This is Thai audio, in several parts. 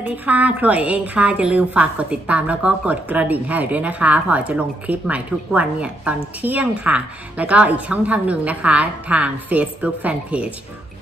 วัสดีค่ะ ครวยเองค่ะ อย่าลืมฝากกดติดตามแล้วก็กดกระดิ่งให้ด้วยนะคะ พอจะลงคลิปใหม่ทุกวันเนี่ย ตอนเที่ยงค่ะ แล้วก็อีกช่องทางหนึ่งนะคะ ทาง Facebook Fanpage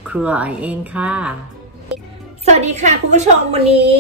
ครัวเองค่ะ สวัสดีค่ะ คุณผู้ชมวันนี้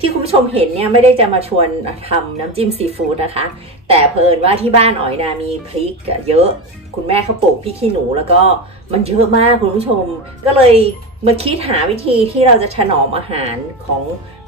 ที่คุณผู้ชมเห็นเนี่ยไม่ได้จะมาชวนทำน้ำจิ้มซีฟู้ดนะคะ แต่เพลินว่าที่บ้านอ๋อยนามีพริกเยอะ คุณแม่เขาปลูกพริกขี้หนูแล้วก็มันเยอะมากคุณผู้ชม ก็เลยมาคิดหาวิธีที่เราจะถนอมอาหารของ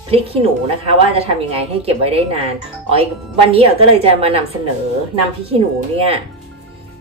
พริกขี้หนูนะคะ ว่าจะทำยังไงให้เก็บไว้ได้นานอ๋อยวันนี้อ๋ก็เลยจะมานำเสนอนำพริกขี้หนูเนี่ย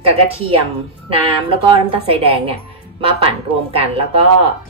กับกระเทียมน้ำแล้วก็น้ำตาลทรายแดงเนี่ยมาปั่นรวมกันแล้วก็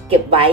เก็บไว้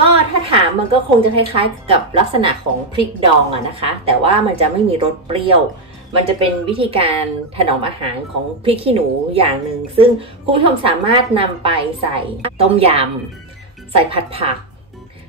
ก็ถ้าถามมันก็คงจะคล้ายๆ กับลักษณะของพริกดองอะนะคะ แต่ว่ามันจะไม่มีรสเปรี้ยว มันจะเป็นวิธีการถนอมอาหารของพริกขี้หนูอย่างหนึ่ง ซึ่งคุณผู้ชมสามารถนำไปใส่ต้มยำใส่ผัดผัก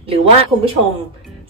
หรือว่าคุณผู้ชม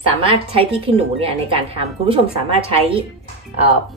สามารถใช้พริกขี้หนูเนี่ยในการทำคุณผู้ชมสามารถใช้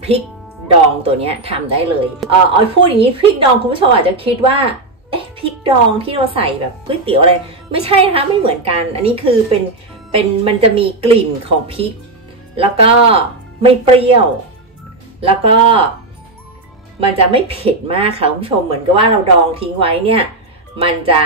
พริกดองตัวนี้ทำได้เลยเอออพูดอย่างนี้พริกดองคุณผู้ชมอาจจะคิดว่าเอ๊ะพริกดองที่เราใส่แบบก๋วยเตี๋ยวอะไร ไม่ใช่นะคะไม่เหมือนกัน อันนี้คือเป็นเป็นมันจะมีกลิ่นของพริก แล้วก็ไม่เปรี้ยว แล้วก็มันจะไม่เผ็ดมากค่ะคุณผู้ชมเหมือนกับว่าเราดองทิ้งไว้เนี่ย มันจะ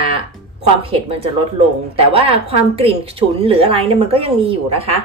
ความเผ็ดมันจะลดลง แต่ว่าความกลิ่นฉุนหรืออะไรเนี่ยมันก็ยังมีอยู่นะคะ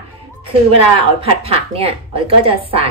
คือเวลาอ๋อยผัดผักเนี่ยอ๋อยก็จะใส่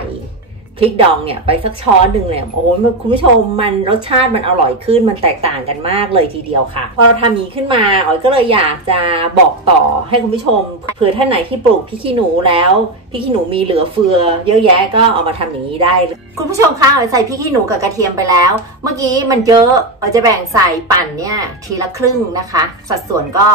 พริกดองเนี่ยไปสักช้อนหนึ่งเลยโอ้โหคุณผู้ชมมันรสชาติมันอร่อยขึ้นมันแตกต่างกันมากเลยทีเดียวค่ะ พอเราทำนี้ขึ้นมาอ๋อยก็เลยอยากจะบอกต่อให้คุณผู้ชมเผื่อท่านไหนที่ปลูกพริกขี้หนูแล้วพริกขี้หนูมีเหลือเฟือ เยอะแยะก็เอามาทำอย่างนี้ได้ คุณผู้ชมคะอ๋อยใส่พริกขี้หนูกับกระเทียมไปแล้ว เมื่อกี้มันเยอะอ๋อยจะแบ่งใส่ปั่นเนี่ยทีละครึ่งนะคะ สัดส่วนก็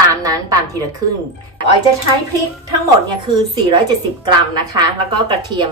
ตามนั้นตามทีละครึ่งออยจะใช้พริกทั้งหมดเนี่ยคือ 470 กรัมนะคะ แล้วก็กระเทียม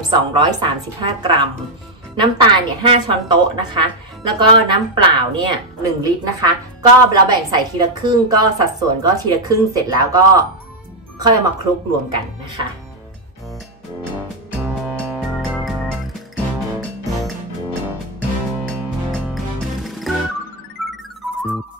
235 กรัม น้ำตาลเนี่ย 5 ช้อนโต๊ะนะคะ แล้วก็น้ำเปล่าเนี่ย 1 ลิตรนะคะ ก็เราแบ่งใส่ทีละครึ่ง ก็สัดส่วนก็ทีละครึ่งเสร็จแล้วก็ค่อยมาคลุกรวมกันนะคะเ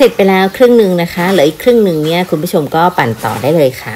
สร็จไปแล้วครึ่งหนึ่งนะคะ เหลืออีกครึ่งหนึ่งเนี่ยคุณผู้ชมก็ปั่นต่อได้เลยค่ะ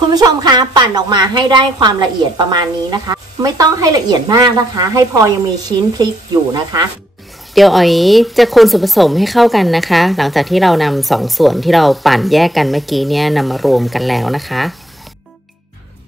คุณผู้ชมคะปั่นออกมาให้ได้ความละเอียดประมาณนี้นะคะ ไม่ต้องให้ละเอียดมากนะคะ ให้พอยังมีชิ้นพริกอยู่นะคะ เดี๋ยวอ๋อยจะคนส่วนผสมให้เข้ากันนะคะ หลังจากที่เรานำสองส่วนที่เราปั่นแยกกันเมื่อกี้เนี่ยนำมารวมกันแล้วนะคะ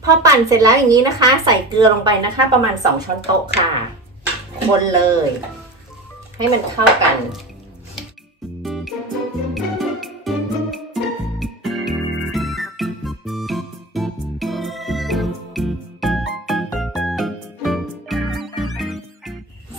พอปั่นเสร็จแล้วอย่างนี้นะคะ ใส่เกลือลงไปนะคะ ประมาณ 2 ช้อนโต๊ะค่ะ คนเลย ให้มันเข้ากัน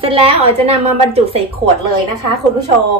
ร็จแล้วอ๋อยจะนำมาบรรจุใส่ขวดเลยนะคะ คุณผู้ชม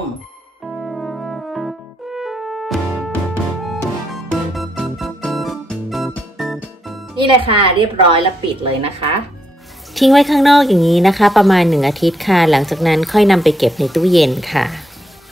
นี่เลยค่ะเรียบร้อยแล้วปิดเลยนะคะ ทิ้งไว้ข้างนอกอย่างนี้นะคะ ประมาณหนึ่งอาทิตย์ค่ะ หลังจากนั้นค่อยนำไปเก็บในตู้เย็นค่ะ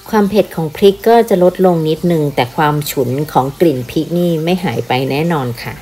ความเผ็ดของพริกก็จะลดลงนิดนึง แต่ความฉุนของกลิ่นพริกนี่ไม่หายไปแน่นอนค่ะ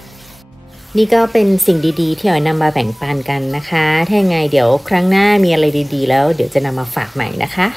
นี่ก็เป็นสิ่งดีๆ ที่อ๋อยนำมาแบ่งปันกันนะคะ ถ้ายังไงเดี๋ยวครั้งหน้ามีอะไรดีๆ แล้วเดี๋ยวจะนำมาฝากใหม่นะคะ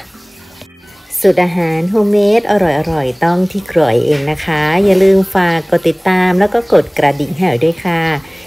สูตรอาหาร homemade อร่อยๆ ต้องที่ครัวอ๋อยเองนะคะ อย่าลืมฝากกดติดตามแล้วก็กดกระดิ่งให้อ๋อยด้วยค่ะ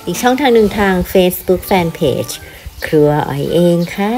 อีกช่องทางหนึ่งทาง Facebook Fanpage ครัวอ๋อยเองค่ะ